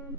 Thank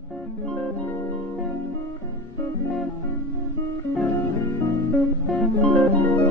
you.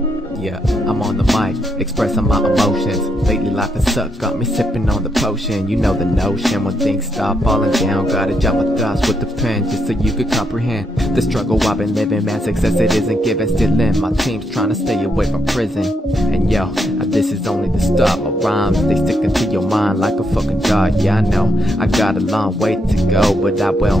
Yeah, I'm on the mic, expressing my emotions. Lately life has sucked, got me sipping on the potion. You know the notion, when things stop falling down, gotta jot my thoughts with the pen just so you could comprehend the struggle I've been living. Man, success it isn't given, still in. My team's trying to stay away from prison. And yo, uh, this is only the start. My rhymes, they stick into your mind like a fucking dart. Yeah, I know I got a long way to go, but I will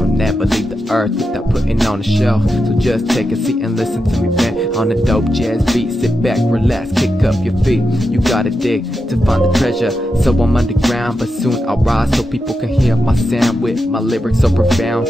never leave the earth without putting on a show. So just take a seat and listen to me vent on a dope jazz beat. Sit back, relax, kick up your feet. You gotta dig to find the treasure. So I'm underground, but soon I'll rise so people can hear my sound with my lyrics so profound.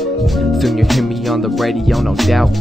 Soon you'll hear me on the radio, no doubt.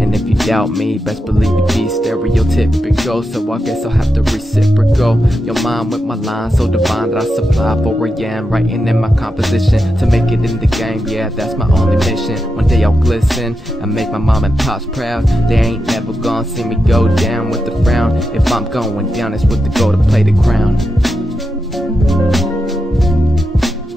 And if you doubt me, best believe it be stereotypical. So I guess I'll have to reciprocal your mind with my lines so divine that I supply for a am writing in my composition to make it in the game. Yeah, that's my only mission. One day I'll glisten and make my mom and pops proud. They ain't never gonna see me go down with If I'm going down, it's with the goal to play the crown.